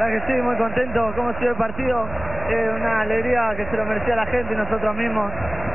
La verdad que sí, muy contento cómo sido el partido, es una alegría que se lo merecía la gente y nosotros mismos,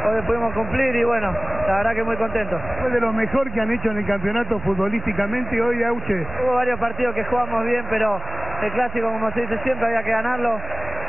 hoy pudimos cumplir y bueno, la verdad que muy contento. Fue de lo mejor que han hecho en el campeonato futbolísticamente hoy, Auche. Hubo varios partidos que jugamos bien, pero el clásico, como se dice siempre, había que ganarlo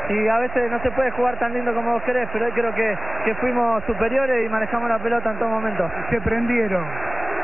y a veces no se puede jugar tan lindo como vos querés, pero hoy creo que, que fuimos superiores y manejamos la pelota en todo momento. Se prendieron.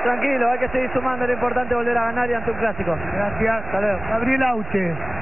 Tranquilo, hay que seguir sumando, lo importante es volver a ganar y ante un clásico. Gracias. Hasta luego. Gabriel Auche.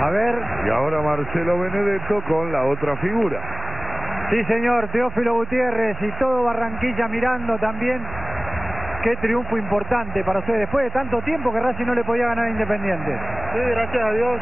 A ver, y ahora Marcelo Benedetto con la otra figura. Sí, señor, Teófilo Gutiérrez y todo Barranquilla mirando también. Qué triunfo importante para ustedes. Después de tanto tiempo que Racing no le podía ganar a Independiente. Sí, gracias a Dios.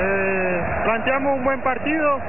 Eh, planteamos un buen partido.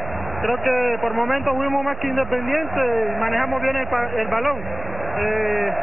Creo que por momentos fuimos más que Independiente y manejamos bien el, el balón. Eh,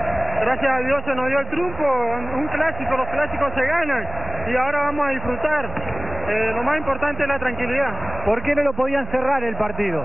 gracias a Dios se nos dio el triunfo. Un clásico, los clásicos se ganan y ahora vamos a disfrutar. Eh, lo más importante es la tranquilidad. ¿Por qué no lo podían cerrar el partido?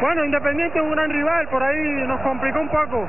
Bueno, Independiente es un gran rival, por ahí nos complicó un poco.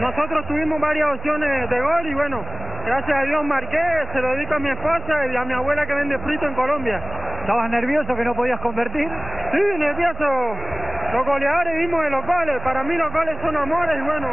Nosotros tuvimos varias opciones de gol y bueno, gracias a Dios marqué, se lo dedico a mi esposa y a mi abuela que vende frito en Colombia. ¿Estabas nervioso que no podías convertir? Sí, nervioso. Los goleadores vimos de los goles, para mí los goles son amores y bueno,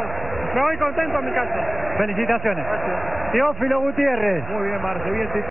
me voy contento a mi casa. Felicitaciones. Gracias. Teófilo Gutiérrez. Muy bien, Marce, bien.